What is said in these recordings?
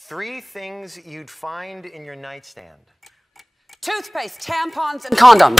Three things you'd find in your nightstand. Toothpaste, tampons, and condoms.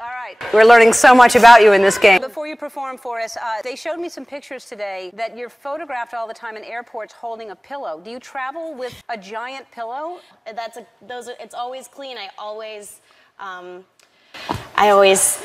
All right. We're learning so much about you in this game. Before you perform for us, uh, they showed me some pictures today that you're photographed all the time in airports holding a pillow. Do you travel with a giant pillow? That's a, those. It's always clean. I always, um, I always.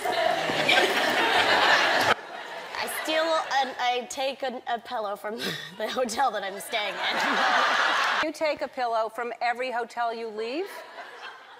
I steal and I take a, a pillow from the hotel that I'm staying in. You take a pillow from every hotel you leave?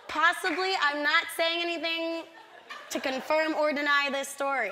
Possibly, I'm not saying anything to confirm or deny this story.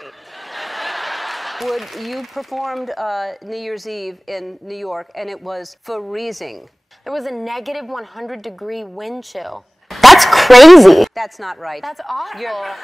Would you performed uh, New Year's Eve in New York and it was freezing? There was a negative 100 degree wind chill. That's crazy. That's not right. That's awful. You're,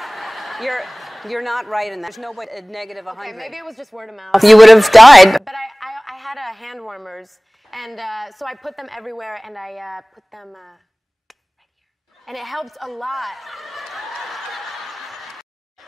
you're, you're not right in that. There's no way a negative 100. Okay, maybe it was just word of mouth. You would have died. But I, I, I had uh, hand warmers, and uh, so I put them everywhere, and I uh, put them uh, right here. And it helps a lot.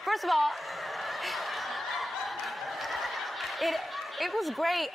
First of all, it, it was great.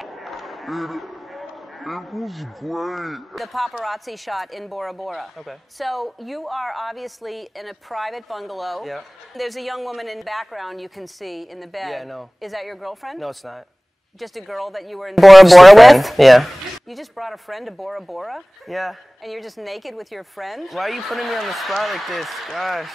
The paparazzi shot in Bora Bora. Okay. So you are obviously in a private bungalow. Yeah. There's a young woman in the background you can see in the bed. Yeah, I know. Is that your girlfriend? No, it's not. Just a girl that you were in Bora Bora with? Yeah. You just brought a friend to Bora Bora? Yeah. And you're just naked with your friend? Why are you putting me on the spot like this? Gosh.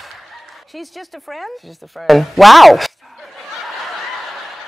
She's just a friend? She's just a friend. Wow.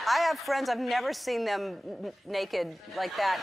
I have friends, I've never seen them n- naked like that.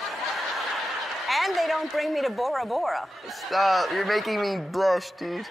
And they don't bring me to Bora Bora. Stop. You're making me blush, dude.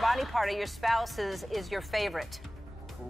Body part of your spouse's is your favorite.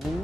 Ooh.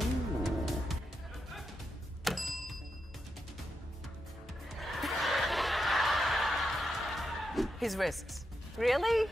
His wrists. Really?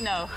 No.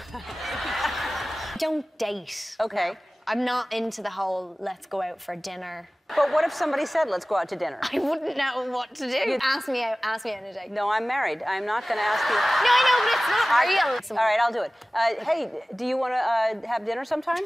Don't date. Okay. I'm not into the whole let's go out for dinner. But what if somebody said, let's go out to dinner? I wouldn't know what to do. Ask me out. Ask me out on a date. No, I'm married. I'm not going to ask you. No, I know, but it's not real. All right, I'll do it. Uh, hey, do you want to uh, have dinner sometime?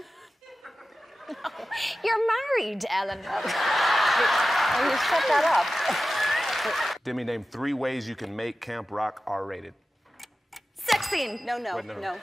You're married, Ellen. Oh, you set that up. Demi, name three ways you can make Camp Rock R-rated. Sex scene. No, no, Wait, no, no.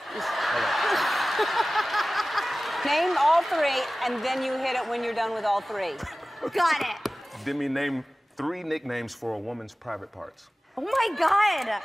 No. Name all three, and then you hit it when you're done with all three. Got it. Demi, name three nicknames for a woman's private parts. Oh my god.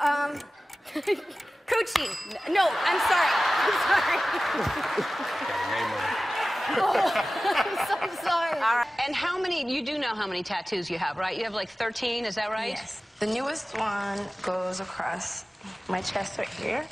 Um, Coochie. No, I'm sorry. I'm sorry. Okay, name them. I'm so sorry. All right. And how many, you do know how many tattoos you have, right? You have like 13, is that right? Yes. The newest one goes across my chest right here.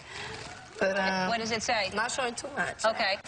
But um, What does it say? Not showing too much. Okay.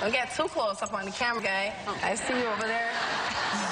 Don't get too close up on the camera, guy. I see you over there.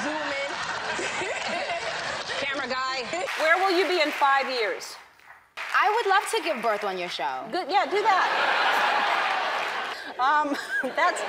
Zoom in. Camera guy. Where will you be in five years? I would love to give birth on your show. Good, yeah, do that. Um, that's,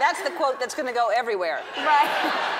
that's the quote that's going to go everywhere. Right.